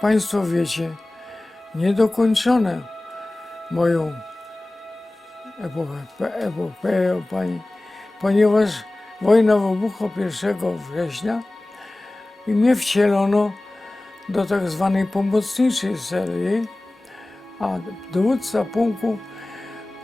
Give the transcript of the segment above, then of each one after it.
Państwo wiecie, niedokończone moją epokę, epopeję, pani, ponieważ wojna wybuchła 1 września i mnie wcielono do tak zwanej pomocniczej serii, a dowódca pułku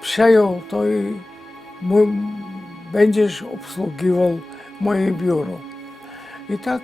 przejął to i mój, będziesz obsługiwał moje biuro. I tak,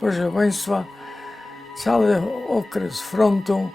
proszę Państwa, cały okres frontu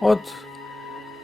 od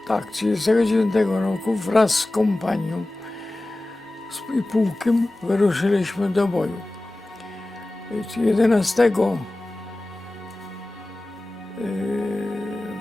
tak, 39 roku wraz z kompanią i pułkiem wyruszyliśmy do boju. I 11 yy,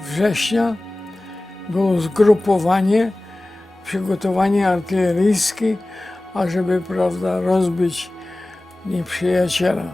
września było zgrupowanie, przygotowanie artyleryjskie, ażeby prawda, rozbić nieprzyjaciela.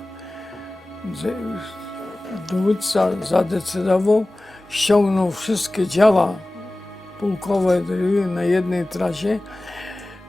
Dowódca zadecydował, ściągnął wszystkie działa pułkowe na jednej trasie,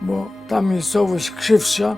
bo ta miejscowość Krzywsza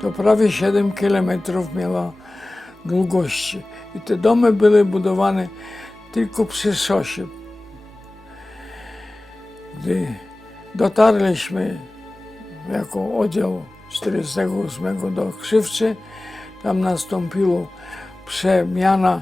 to prawie 7 kilometrów miała długości. I te domy były budowane tylko przy szosie. Gdy dotarliśmy jako oddział 48 do Krzywczy, tam nastąpiło przemiana,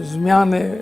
e, zmiany e, e,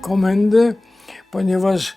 komendy, ponieważ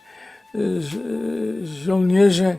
żołnierze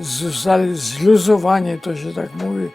zostali zluzowani, to się tak mówi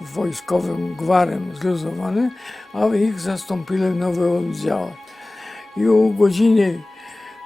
wojskowym gwarem zluzowany, a ich zastąpili nowe oddziały. I o godzinie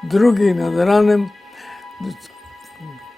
drugiej nad ranem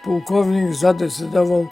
pułkownik zadecydował,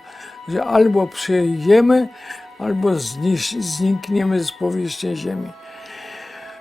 że albo przejdziemy, albo znikniemy z powierzchni ziemi.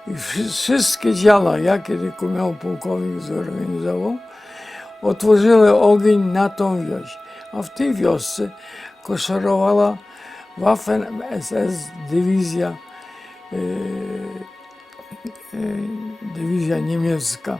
I wszy- wszystkie działa, jakie tylko miał pułkownik zorganizował, otworzyły ogień na tą wieś. A w tej wiosce koszorowała Waffen SS dywizja, e, e, dywizja niemiecka.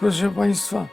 Proszę Państwa,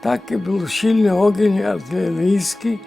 taki był silny ogień artyleryjski,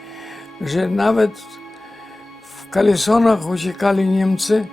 że nawet w kalesonach uciekali Niemcy,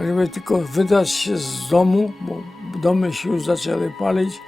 żeby tylko wydać się z domu, bo domy się już zaczęły palić.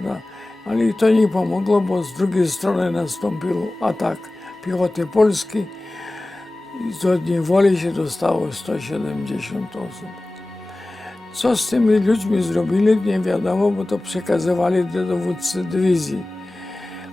No, ale to nie pomogło, bo z drugiej strony nastąpił atak piechoty polskiej i do niewoli się dostało 170 osób. Co z tymi ludźmi zrobili, nie wiadomo, bo to przekazywali do dowódcy dywizji.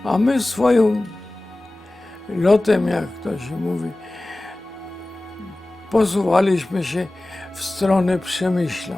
A my swoim lotem, jak to się mówi, posuwaliśmy się w stronę Przemyśla.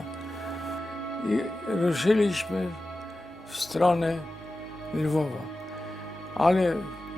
I ruszyliśmy w stronę Lwowa. Ale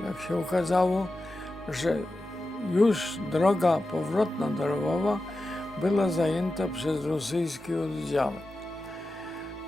jak się okazało, że już droga powrotna do Lwowa była zajęta przez rosyjskie oddziały.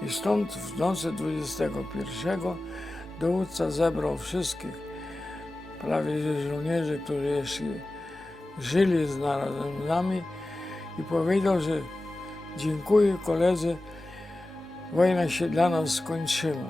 I stąd w nocy 21 dowódca zebrał wszystkich prawie żołnierzy, którzy jeszcze żyli z nami i powiedział, że dziękuję koledzy, wojna się dla nas skończyła.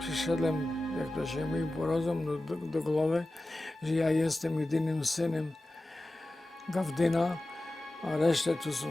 Przyszedłem, jak to się mówi po rozum, do, do, do głowy, że ja jestem jedynym synem Gawdyna, a resztę to są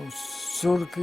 córki,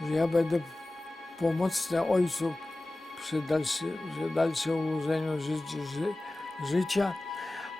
że ja będę pomocny ojcu przy, dalszy, przy dalszym ułożeniu ży, ży, życia,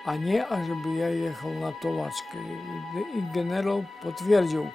a nie ażeby ja jechał na tolaczkę. I, I generał potwierdził,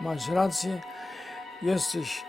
masz rację, jesteś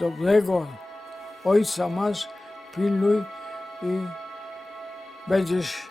dobrego ojca masz, pilnuj i będziesz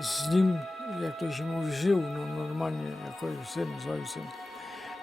z nim, jak to się mówi, żył no, normalnie jako syn z ojcem.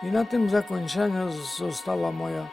I na tym zakończeniu została moja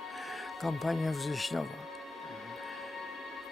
kampania wrześniowa.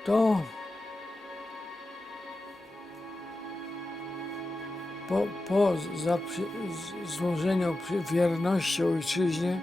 To po, po zaprzy, złożeniu wierności ojczyźnie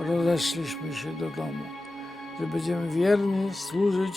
rozeszliśmy się do domu, że będziemy wierni służyć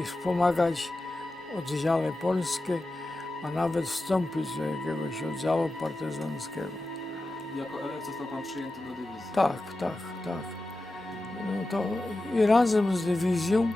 i wspomagać oddziały polskie, a nawet wstąpić do jakiegoś oddziału partyzanckiego. Jako elef został pan przyjęty do dywizji. Tak, tak, tak. No to i razem z dywizją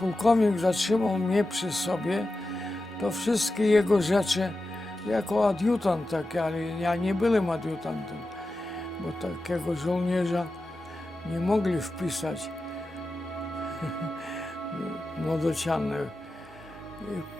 pułkownik zatrzymał mnie przy sobie, to wszystkie jego rzeczy jako adiutant taki, ale ja nie byłem adiutantem, bo takiego żołnierza nie mogli wpisać młodociane.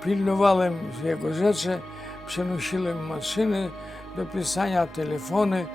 Pilnowałem jego rzeczy, przenosiłem maszyny do pisania, telefony,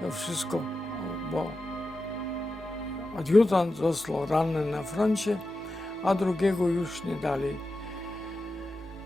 to wszystko, bo adiutant został ranny na froncie, a drugiego już nie dali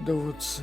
dowódcy.